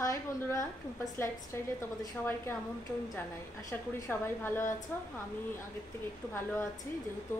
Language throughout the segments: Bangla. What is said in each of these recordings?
হাই বন্ধুরা টুম্পাস লাইফস্টাইলে তোমাদের সবাইকে আমন্ত্রণ জানাই। আশা করি সবাই ভালো আছো। আমি আগের থেকে একটু ভালো আছি, যেহেতু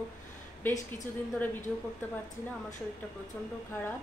বেশ কিছুদিন ধরে ভিডিও করতে পারছি না, আমার শরীরটা প্রচণ্ড খারাপ।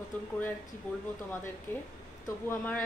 নতুন করে আর কি বলব তোমাদেরকে? তবু আমার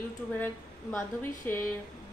ইউটিউবের এক বান্ধবী, সে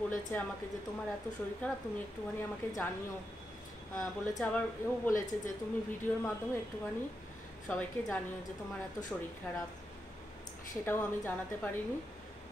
বলেছে আমাকে যে, তোমার এত শরীর খারাপ, তুমি একটুখানি আমাকে জানিও। বলেছে আবার এও বলেছে যে, তুমি ভিডিওর মাধ্যমে একটুখানি সবাইকে জানিও যে, তোমার এত শরীর খারাপ। সেটাও আমি জানাতে পারিনি।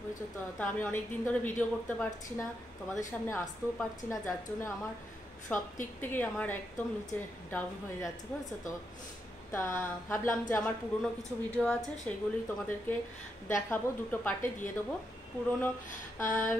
বুঝছ তো? তা আমি অনেক দিন ধরে ভিডিও করতে পারছি না, তোমাদের সামনে আসতেও পারছি না, যার জন্য আমার সব দিক থেকেই আমার একদম নিচে ডাউন হয়ে যাচ্ছে, বুঝেছ তো? তা ভাবলাম যে আমার পুরনো কিছু ভিডিও আছে সেইগুলি তোমাদেরকে দেখাবো, দুটো পার্টে দিয়ে দেবো। পুরনো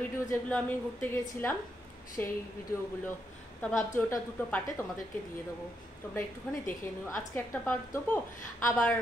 ভিডিও যেগুলো আমি ঘুরতে গিয়েছিলাম, সেই ভিডিওগুলো তা ভাবছি ওটা দুটো পার্টে তোমাদেরকে দিয়ে দেবো। তোমরা একটুখানি দেখে নিও। আজকে একটা পার্ট দেবো, আবার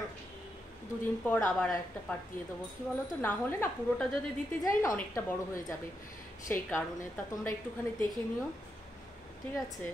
দুদিন পর আবার একটা পার্ট দিয়ে দেবো। কী বলো তো না হলে না পুরোটা যদি দিতে যাই না অনেকটা বড় হয়ে যাবে সেই কারণে। তা তোমরা একটুখানি দেখে নিও। ঠিক আছে?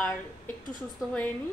আর একটু সুস্থ হয়ে নিই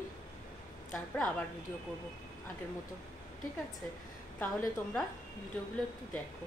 তারপরে আবার ভিডিও করব আগের মতো। ঠিক আছে? তাহলে তোমরা ভিডিওগুলো একটু দেখো।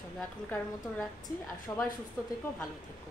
চলো এখনকার মতন রাখছি। আর সবাই সুস্থ থেকো, ভালো থেকো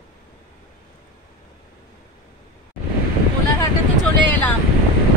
কোলাঘাটে তো চলে এলাম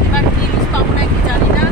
এবার কি জিনিস পাবো নাকি জানি না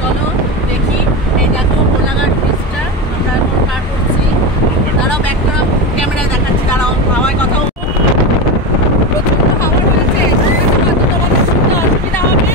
চলো দেখি এই দেখো কোলাঘাট ব্রিজটা আমরা এখন পার করছি দাঁড়াও ব্যাকটা ক্যামেরায় দেখাচ্ছি দাঁড়াও হাওয়ায় কথা বলব। প্রচণ্ড হাওয়া রয়েছে হয়তো তোমাদের শুনতে অসুবিধা হবে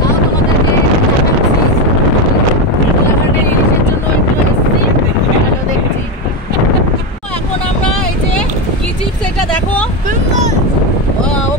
তাও তোমাদেরকে দেখাচ্ছি কোলাঘাটের ইলিশের জন্য একটু এসেছি ভালো দেখছি এখন আমরা এই যে কি চিপস এটা দেখো ও ও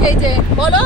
বলে এই যে বলো?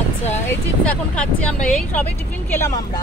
আচ্ছা এই চিপস এখন খাচ্ছি আমরা এই সবে টিফিন খেলাম আমরা।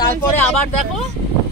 তারপরে আবার দেখো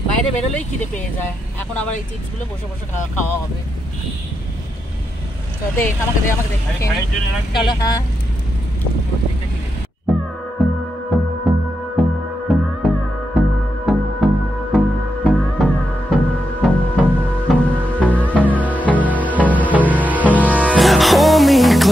বাইরে বেরোলেই খিদে পেয়ে যায়। এখন আবার এই চিপসগুলো বসে বসে খাওয়া খাওয়া হবে। চল দে আমাকে দে আমাকে দে চলো হ্যাঁ।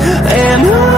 and I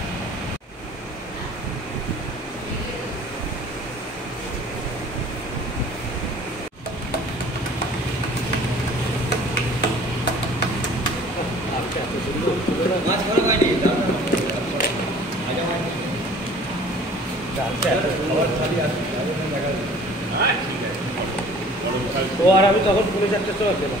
ও আর আমি তখন পুলিশ চারটের সময় পেলাম।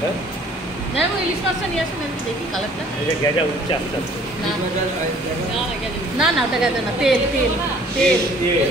হ্যাঁ? না না তেল তেল তেল।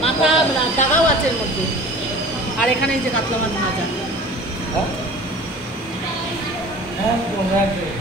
মাথা না, আছে এর মধ্যে আর এখানে যে কাতলা মাছ ভাজা। হ্যাঁ? একদম একদম